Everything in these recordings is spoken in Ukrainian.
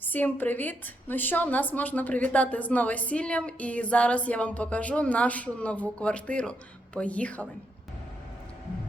Всім привіт! Ну що, нас можна привітати з новосіллям, і зараз я вам покажу нашу нову квартиру. Поїхали!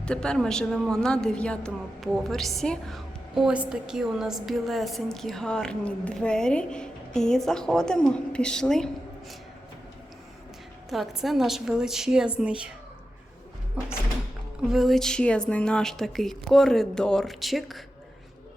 Тепер ми живемо на дев'ятому поверсі. Ось такі у нас білесенькі гарні двері. І заходимо, пішли. Так, це наш величезний, ось, величезний наш такий коридорчик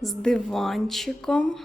з диванчиком.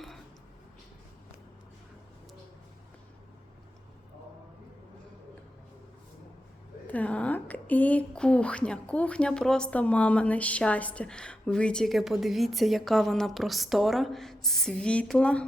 Так, і кухня. Кухня просто мамине щастя. Ви тільки подивіться, яка вона простора, світла.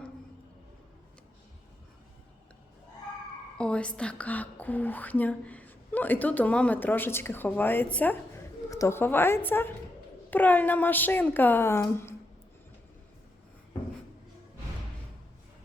Ось така кухня. Ну і тут у мами трошечки ховається. Хто ховається? Пральна машинка.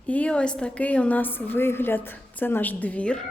І ось такий у нас вигляд. Це наш двір.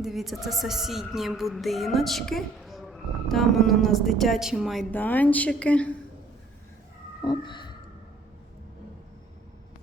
Дивіться, це сусідні будиночки. Там воно у нас дитячі майданчики. Оп.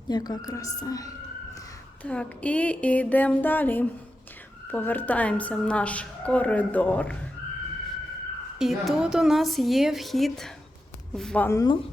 Яка краса. Так, і йдемо далі. Повертаємося в наш коридор. І тут у нас є вхід в ванну.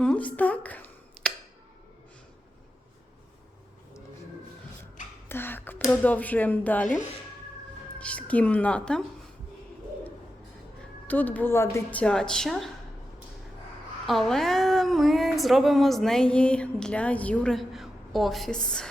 Ось так. Так, продовжуємо далі. Кімната. Тут була дитяча, але ми зробимо з неї для Юри офіс.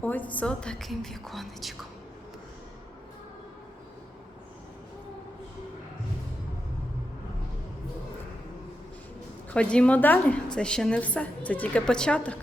Ось з таким віконечком. Ходімо далі. Це ще не все, це тільки початок.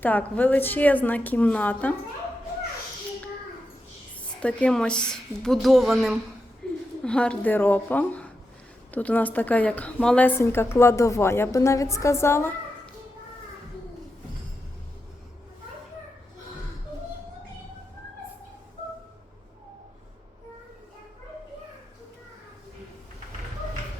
Так, величезна кімната з таким ось вбудованим гардеробом. Тут у нас така як малесенька кладова, я би навіть сказала.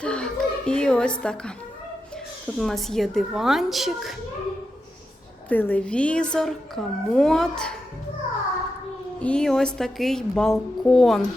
Так, і ось така. Тут у нас є диванчик, телевізор, комод і ось такий балкон.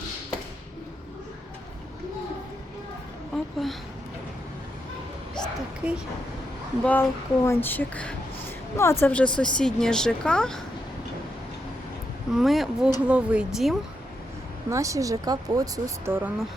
Опа. Ось такий балкончик. Ну, а це вже сусіднє ЖК. Ми вугловий дім. Наші ЖК по цю сторону.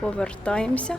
Повертаємося.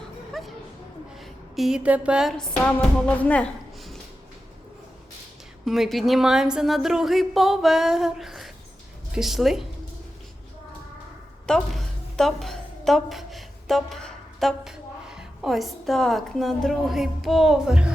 І тепер саме головне. Ми піднімаємося на другий поверх. Пішли. Топ, топ, топ, топ, топ. Ось так, на другий поверх.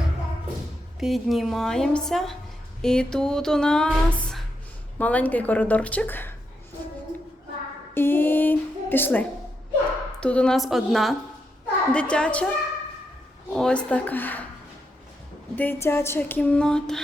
Піднімаємося. І тут у нас маленький коридорчик. І пішли. Тут у нас одна дитяча. Ось така дитяча кімната.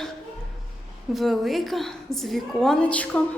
Велика, з віконечком.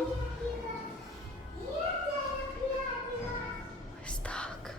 Ось так.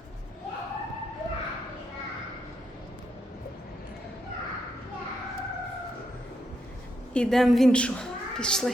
Ідемо в іншу. Пішли.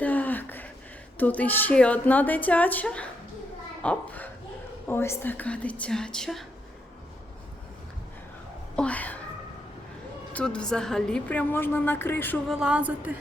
Так, тут іще одна дитяча. Оп. Ось така дитяча. Ой. Тут взагалі прям можна на кришу вилазити.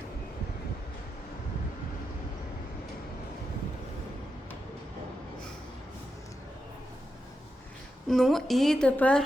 Ну і тепер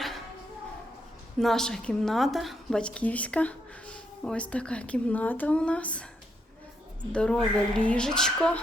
наша кімната, батьківська. Ось така кімната у нас. Здорове ліжечко.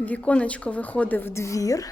Віконечко виходить в двір.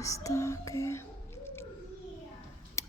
Ось таке.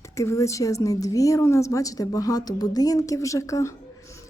Такий величезний двір у нас, бачите, багато будинків ЖК.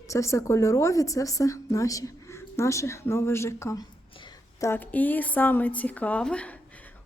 Це все кольорові, це все наші, наше нове ЖК. Так, і саме цікаве,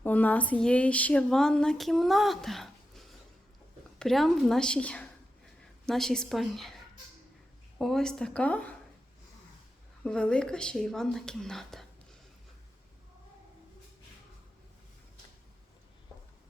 у нас є ще ванна кімната. прямо в нашій, в нашій спальні. Ось така велика ще й ванна кімната.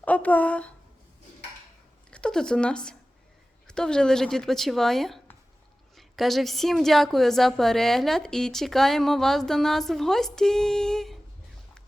Опа! Хто тут у нас? Хто вже лежить, відпочиває? Каже, всім дякую за перегляд і чекаємо вас до нас в гості.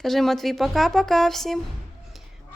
Каже Матвій, пока-пока всім.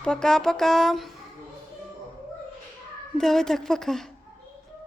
Пока-пока. Давай так, пока.